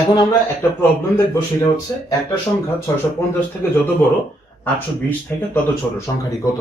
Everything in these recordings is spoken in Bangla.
এখন আমরা একটা প্রবলেম দেখব, সেটা হচ্ছে একটা সংখ্যা ছয়শো পঞ্চাশ থেকে যত বড়, আটশো বিশ থেকে তত ছোট, সংখ্যাটি কত?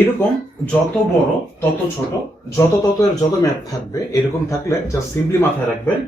এরকম যত বড়, তত ছোট, যত তত এর যত ম্যাপ থাকবে, এরকম থাকলে জাস্ট সিম্পলি মাথায় রাখবেন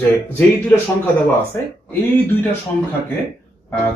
যে যেই দুইটা সংখ্যা দেওয়া আছে, এই দুইটা সংখ্যাকে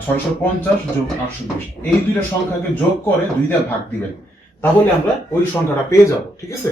ছয়শো পঞ্চাশ যোগ আটশো বিশ, এই দুইটা সংখ্যাকে যোগ করে দুইটা ভাগ দিবেন। তাহলে আমরা ওই সংখ্যাটা পেয়ে যাব, ঠিক আছে?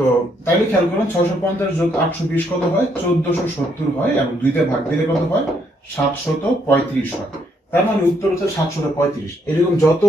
তো তাইলে খেয়াল করুন ছশো পঞ্চাশ যোগ আটশো বিশ কত হয়? চোদ্দশো সত্তর হয় এবং দুইটা ভাগ দিলে কত হয়? সাতশত পঁয়ত্রিশ হয়। তার মানে উত্তর হচ্ছে সাতশত পঁয়ত্রিশ। এরকম যত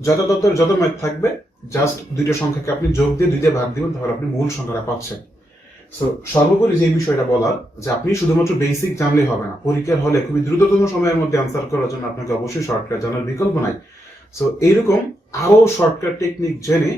যত তত্ত্বের যত ম্যাথ থাকবে, জাস্ট দুইটা সংখ্যাকে আপনি যোগ দিয়ে দুইটা ভাগ দিবেন, তাহলে আপনি মূল সংখ্যাটা পাচ্ছেন। সো সর্বোপরি যে বিষয়টা বলার, যে আপনি শুধুমাত্র বেসিক জানলেই হবে না, পরীক্ষার হলে খুবই দ্রুততম সময়ের মধ্যে আনসার করার জন্য আপনাকে অবশ্যই শর্টকাট জানার বিকল্প নাই। সো এইরকম আরও শর্টকাট টেকনিক জেনে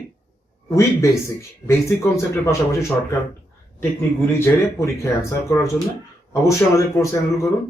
উইথ বেসিক বেসিক কনসেপ্টের পাশাপাশি শর্টকাট টেকনিকগুলি জেনে পরীক্ষায় অ্যান্সার করার জন্য অবশ্যই আমাদের কোর্স এনরোল করুন।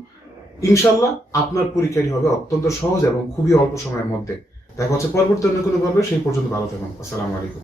ইনশাল্লাহ আপনার পরীক্ষাটি হবে অত্যন্ত সহজ এবং খুবই অল্প সময়ের মধ্যে। দেখা হচ্ছে পরবর্তী অন্য কোনো পর্বে, সেই পর্যন্ত ভালো থাকুন। আসসালামু আলাইকুম।